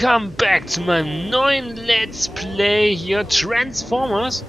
Welcome back zu meinem neuen Let's Play hier Transformers.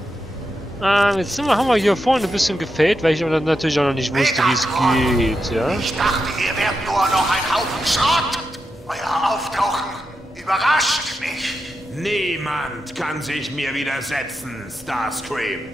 Ähm, jetzt sind wir, haben wir hier vorne ein bisschen gefällt, weil ich aber natürlich auch noch nicht wusste, wie es geht, ja? Ich dachte, ihr wärt nur noch ein Haufen Schrott. Euer Auftauchen überrascht mich. Niemand kann sich mir widersetzen, Starscream.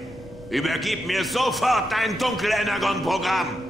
Übergib mir sofort dein Dunkel-Energon-Programm.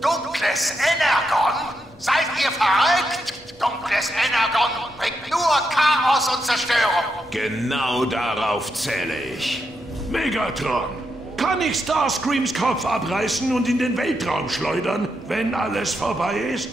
Dunkles Energon? Seid ihr verrückt? Dunkles Energon bringt nur Chaos und Zerstörung. Genau darauf zähle ich. Megatron, kann ich Starscreams Kopf abreißen und in den Weltraum schleudern, wenn alles vorbei ist?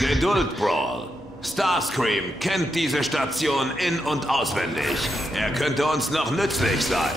Geduld, Brawl. Starscream kennt diese Station in- und auswendig. Er könnte uns noch nützlich sein.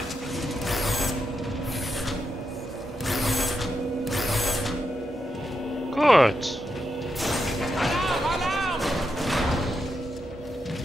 Gut.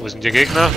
Wo sind die Gegner?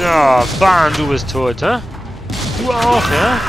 Ja, Bahn, du bist tot, hä? Du auch, ja?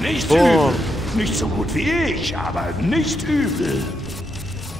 Nicht Boom. übel. Nicht so gut wie ich, aber nicht übel.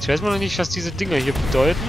Ich weiß mal noch nicht, was diese Dinger hier bedeuten.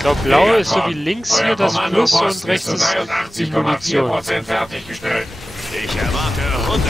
Ich glaube, blau ist so wie links hier das Plus und rechts ist die Munition. 83,4% fertiggestellt. Ich erwarte 100%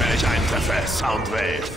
Welcheintreffe, Soundwave.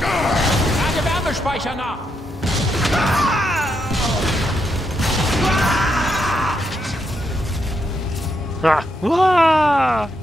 Lage Wärmespeicher nach! Ah. Uah.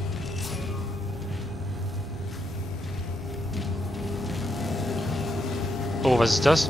Oh, was ist das?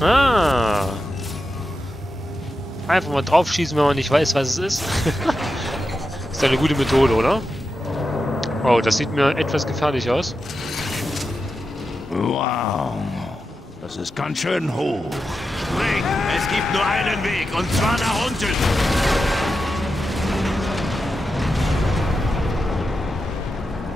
Ah. Einfach mal draufschießen, wenn man nicht weiß, was es ist. ist eine gute Methode, oder? Oh, das sieht mir etwas gefährlich aus. Wow. Das ist ganz schön hoch. Spring! Es gibt nur einen Weg, und zwar nach unten.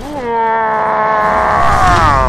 Aber,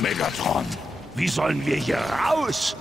Megatron, wie sollen wir hier raus?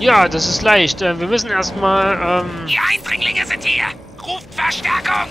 Ja, das ist leicht. Äh, wir müssen erstmal, ähm... Die Eindringlinge sind hier. Ruft Verstärkung.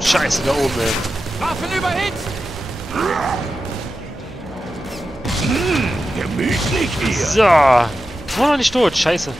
Scheiße, da oben, ey. Waffen überhitzt! Gemütlich hier. So. War noch nicht tot. Scheiße.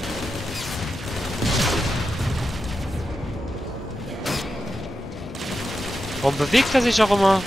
Warum bewegt er sich auch immer?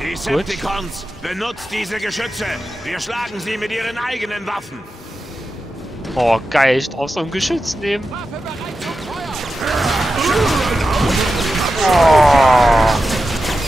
Decepticons, benutzt diese Geschütze. Wir schlagen sie mit ihren eigenen Waffen. Oh, geil. Ich darf so ein Geschütz nehmen. Waffe bereit zum Feuer!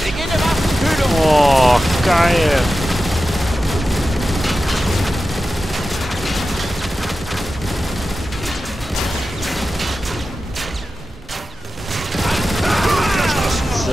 Beginne Waffenkühlung! Oh, geil.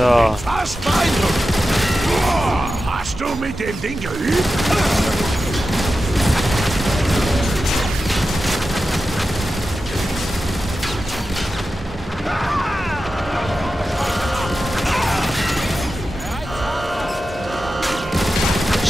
So. Fast Hast du mit dem Ding geübt?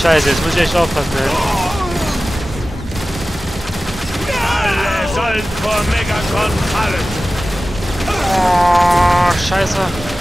Scheiße, jetzt muss ich echt aufpassen, ey. Alle sollen vor Megatron fallen. Oh, scheiße.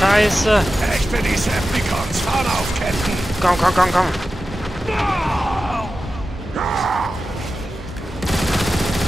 Scheiße. Echte Decepticons fahren auf Ketten. Komm, komm, komm, komm.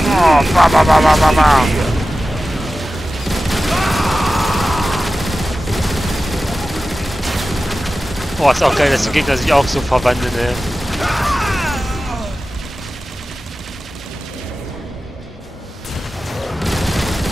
Oh, ba, ba, ba, ba, ba, ba. Oh, ist auch geil, dass die Gegner sich auch so verwandeln, ey.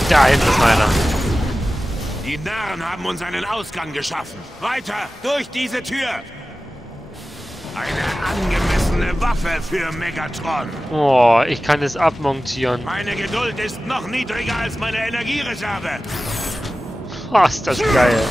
Da hinten ist einer. Die Narren haben uns einen Ausgang geschaffen. Weiter, durch diese Tür! Eine angemessene Waffe für Megatron. Oh, ich kann es abmontieren. Meine Geduld ist noch niedriger als meine Energiereserve. Oh, ist das geil.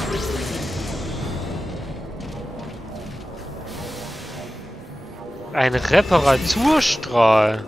Ein Reparaturstrahl.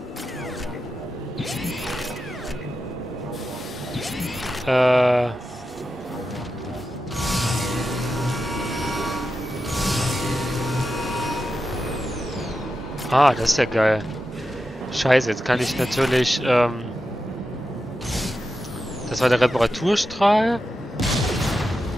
Äh... Ah, das ist ja geil. Scheiße, jetzt kann ich natürlich, ähm... Das war der Reparaturstrahl.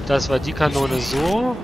Das war die Kanone so.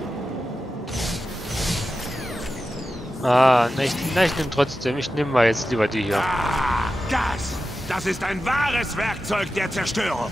Ah, na ich, na, ich nehme trotzdem. Ich nehme mal jetzt lieber die hier. Ah, das! Das ist ein wahres Werkzeug der Zerstörung.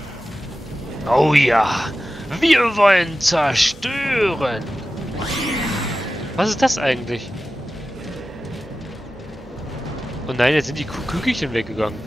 Oh ja, wir wollen zerstören. Was ist das eigentlich? Oh nein, jetzt sind die Kü- Kügelchen weggegangen.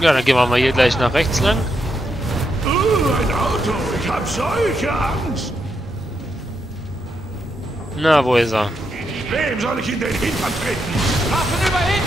Ja, dann gehen wir mal hier gleich nach rechts lang. Uh, ein Auto. Ich hab solche Angst. Na, wo ist er? Wem soll ich in den Hintern treten? Waffen über hin!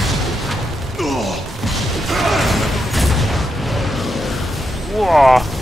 Wow.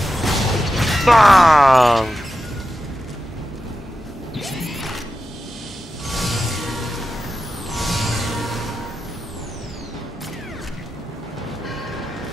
Bam!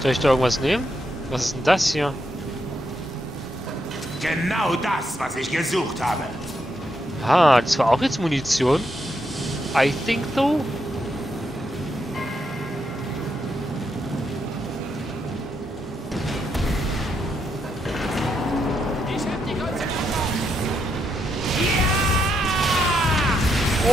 Soll ich da irgendwas nehmen? Was ist denn das hier? Genau das, was ich gesucht habe. Ah, das war auch jetzt Munition. I think so.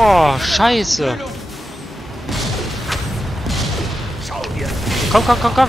Oh, scheiße. Komm, komm, komm, komm.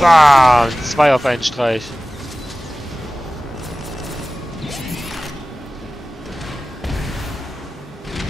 Bam, zwei auf einen Streich.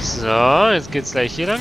So, jetzt geht's gleich hier lang.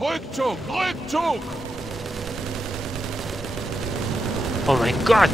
Rückzug! Rückzug! Oh mein Gott.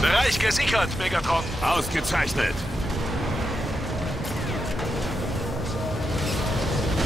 Bereich gesichert, Megatron. Ausgezeichnet.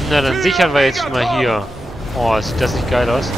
Na, dann sichern wir jetzt schon mal hier. Oh, sieht das nicht geil aus?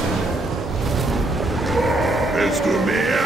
Willst du mehr?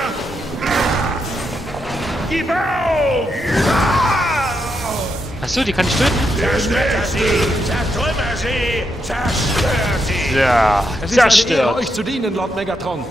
Gib auf! Achso, die kann ich töten? Der Nächste! Zertrümmer sie! Zerstör sie! Ja, Es ist eine Ehre, zerstört. euch zu dienen, Lord Megatron.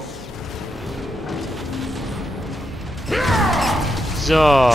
So,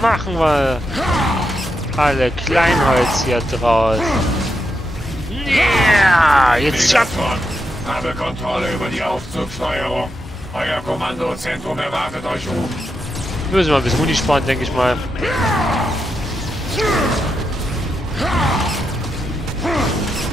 machen wir alle Kleinholz hier draus. Ja, jetzt Megatron, habe Kontrolle über die Aufzugsteuerung. Euer Kommandozentrum erwartet euch oben. Müssen wir ein bisschen Muni sparen, denke ich mal.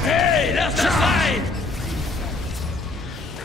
Hey, lass das sein!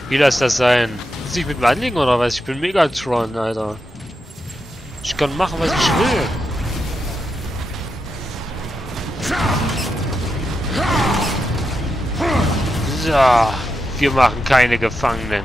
Wie lass das sein? Muss ich mit mir anlegen oder was? Ich bin Megatron, Alter. Ich kann machen, was ich will. So, wir machen keine Gefangenen.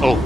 Oh,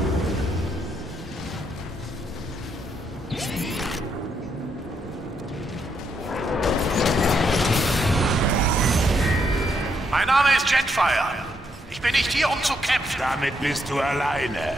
bin nicht hier, um zu kämpfen. Damit bist du alleine.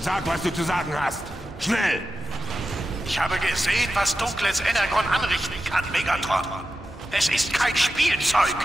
Sag, was du zu sagen hast. Schnell! Ich habe gesehen, was dunkles Energon anrichten kann, Megatron. Es ist kein Spielzeug.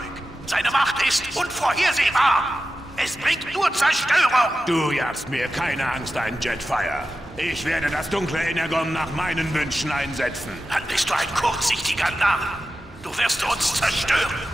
Seine Macht ist unvorhersehbar. Es bringt nur Zerstörung. Du jagst mir keine Angst ein, Jetfire. Ich werde das dunkle Energon nach meinen Wünschen einsetzen. Dann bist du ein kurzsichtiger Narr. Du wirst uns zerstören.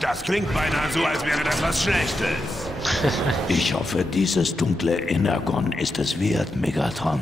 Das klingt beinahe so, als wäre das was Schlechtes. Ich hoffe, dieses dunkle Energon ist es wert, Megatron.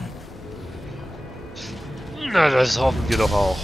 na das hoffen wir doch auch.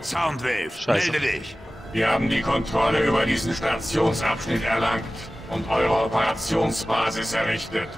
Soundwave, Scheiße. melde dich. Wir haben die Kontrolle über diesen Stationsabschnitt erlangt und eure Operationsbasis errichtet.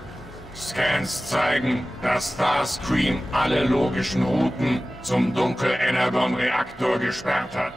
Scans zeigen, dass Starscream alle logischen Routen zum Dunkel-Energon-Reaktor gesperrt hat.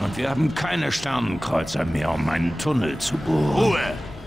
Und wir haben keine Sternenkreuzer mehr, um einen Tunnel zu bohren. Ruhe!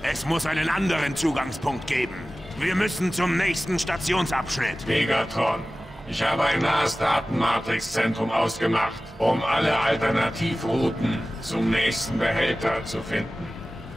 Es muss einen anderen Zugangspunkt geben. Wir müssen zum nächsten Stationsabschnitt. Megatron, Ich habe ein nahes Datenmatrix-Zentrum ausgemacht, um alle Alternativrouten zum nächsten Behälter zu finden.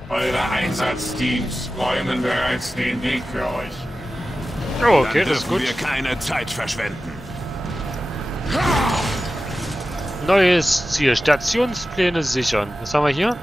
Eure Einsatzteams räumen bereits den Weg für euch. Oh, okay, Dann das ist dürfen gut. wir keine Zeit verschwenden. Neues Ziel. Stationspläne sichern. Was haben wir hier?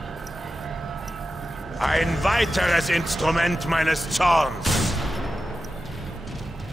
Ein weiteres Instrument meines Zorns.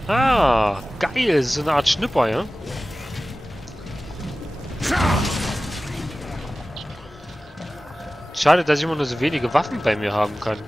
Ah, geil. Das ist eine Art Schnipper, ja? Schade, dass ich immer nur so wenige Waffen bei mir haben kann.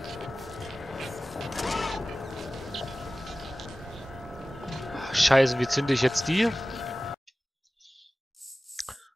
Scheiße, wie zünde ich jetzt die?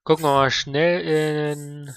Gucken wir mal schnell in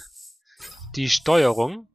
die Steuerung.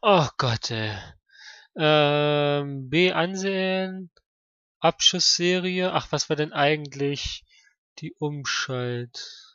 Oh Gott, ey. Ähm, B ansehen. Abschussserie. Ach, was war denn eigentlich die Umschalt?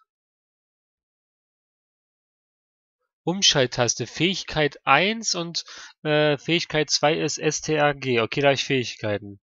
Umschalttaste. Fähigkeit 1 und äh, Fähigkeit 2 ist STRG. Okay, da habe ich Fähigkeiten.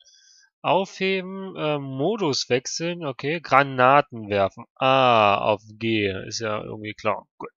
Aufheben, äh, Modus wechseln, okay. Granaten werfen. Ah, auf G. Ist ja irgendwie klar. Gut.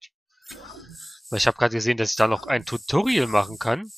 Ich habe gerade gesehen, dass ich da noch ein Tutorial machen kann.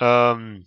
Ähm,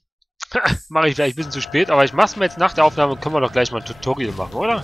mache ich vielleicht ein bisschen zu spät, aber ich mache es mir jetzt nach der Aufnahme, können wir doch gleich mal ein Tutorial machen, oder?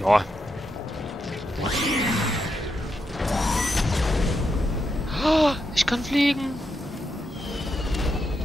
Ja. Oh, Ich kann fliegen.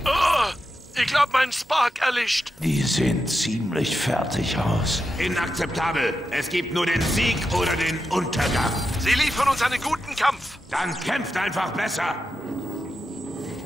Oh, ich glaube, mein Spark erlischt. Die sehen ziemlich fertig aus. Inakzeptabel. Es gibt nur den Sieg oder den Untergang. Sie liefern uns einen guten Kampf. Dann kämpft einfach besser.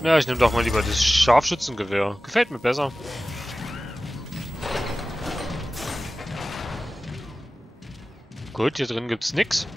Ja, ich nehme doch mal lieber das Scharfschützengewehr. Gefällt mir besser. Gut, hier drin gibt's nix.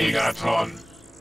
Megatron,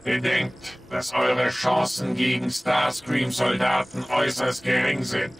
bedenkt, dass eure Chancen gegen Starscream-Soldaten äußerst gering sind.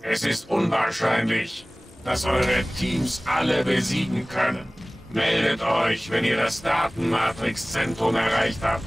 Es ist unwahrscheinlich, dass eure Teams alle besiegen können. Meldet euch, wenn ihr das Datenmatrix-Zentrum erreicht habt.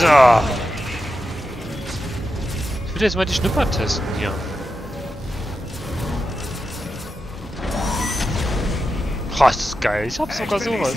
So. Ich will jetzt mal die Schnupper testen hier. Ist das geil. Ich hab sogar sowas.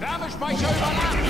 Wärmespeicher überladen!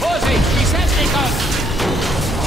Vorsicht, die Decepticons!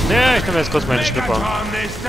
Ne, ich nehme jetzt kurz meine Schnupper. Ist!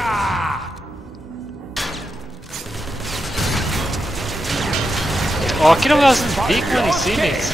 Oh, geh doch mal aus dem Weg, Mann. Ich sehe nichts.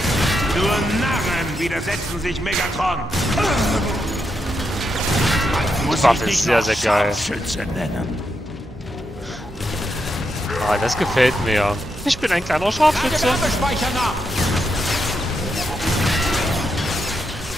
Nur Narren widersetzen sich Megatron. Die Waffe ist sehr, sehr geil. Ah, das gefällt mir ja. Ich bin ein kleiner Scharfschütze.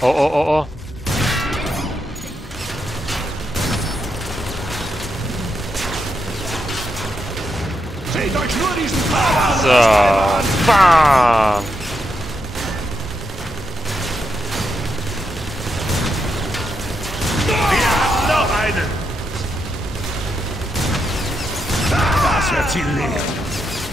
Oh, oh, oh, oh. Seht euch nur diesen Fahrer So. Bam.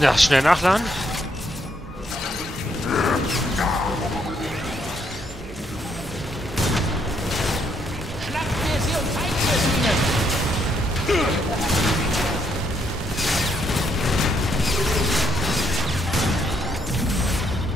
Ja, schnell nachladen.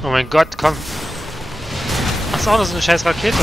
Oh mein Gott, komm. Ach so, das ist eine scheiß Rakete.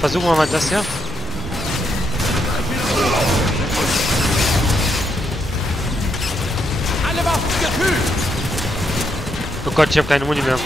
Versuchen wir mal das hier. Oh Gott, ich habe keine Muni mehr.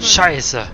Scheiße.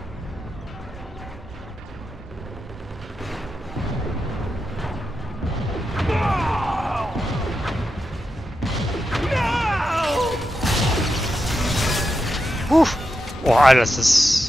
Uff. Oh, alles ist...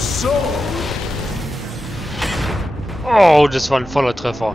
so Oh, das war ein voller Treffer.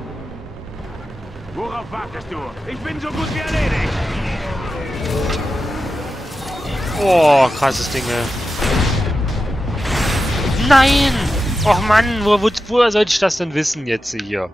Worauf wartest du? Ich bin so gut wie erledigt. Oh, krasses Ding, ey. Nein! Och Mann, wo, wo, woher soll ich das denn wissen jetzt hier?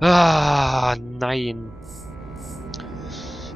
Ah, nein.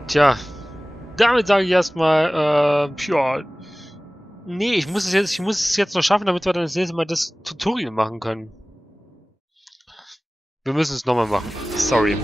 Tja. Damit sage ich erstmal, äh, ja. Nee, ich muss es jetzt, ich muss es jetzt noch schaffen, damit wir dann das nächste Mal das Tutorial machen können. Wir müssen es nochmal machen. Sorry.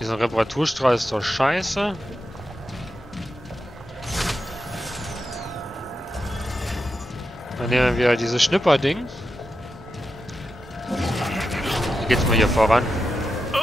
Dieser Reparaturstrahl ist doch scheiße. Dann nehmen wir dieses Schnipperding. Wie geht's mal hier voran? Oh,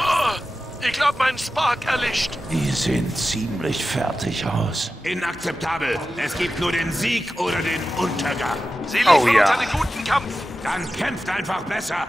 ich glaube, mein Spark erlischt. Die sehen ziemlich fertig aus. Inakzeptabel. Es gibt nur den Sieg oder den Untergang. Sie liefern Oh ja. uns einen guten Kampf. Dann kämpft einfach besser.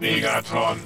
Megatron,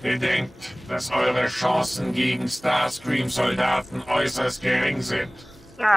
bedenkt, dass eure Chancen gegen Starscream-Soldaten äußerst gering sind.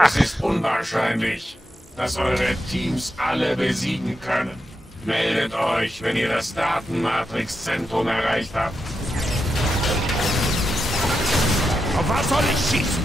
Es ist unwahrscheinlich, dass eure Teams alle besiegen können. Meldet euch, wenn ihr das Datenmatrix-Zentrum erreicht habt. Auf was soll ich schießen?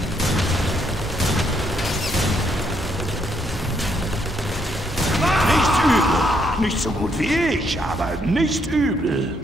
Nicht übel. Nicht so gut wie ich, aber nicht übel.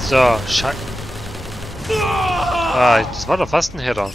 So, Schei... Ah, das war doch fast ein Header.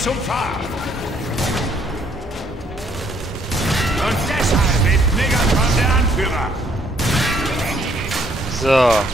Zum Fahren. Und deshalb ist Megatron der Anführer. So.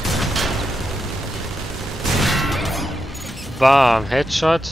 Bam, Headshot.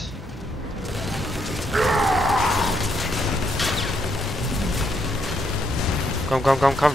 Komm, komm, komm, komm.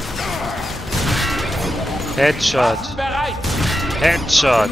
Headshot. Headshot.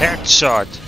Headshot.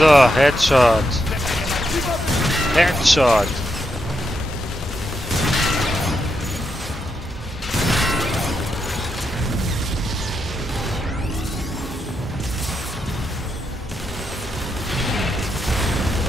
So, Headshot. Headshot.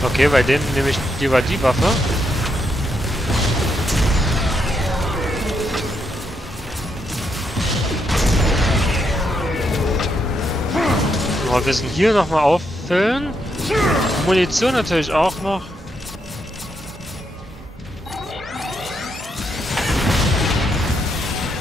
Okay, bei denen nehme ich lieber die Waffe. Wir sind hier nochmal auffüllen. Munition natürlich auch noch.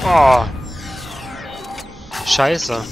Oh. Scheiße.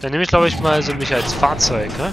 Dann nehme ich glaube ich mal so mich als Fahrzeug, ne?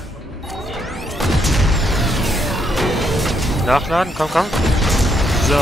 Nachladen, komm, komm. So.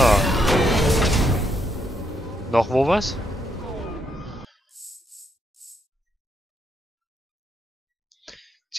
Noch wo was?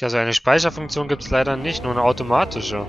Tja, so eine Speicherfunktion gibt es leider nicht, nur eine automatische.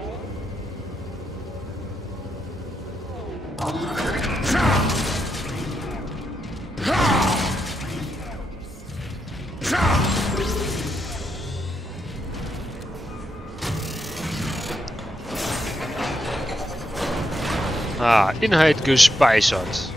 Ah, Inhalt gespeichert.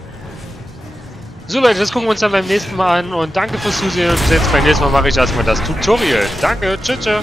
So Leute, das gucken wir uns dann beim nächsten Mal an und danke fürs Zusehen und bis jetzt beim nächsten Mal mache ich erstmal das Tutorial. Danke, tschüss. tschüss.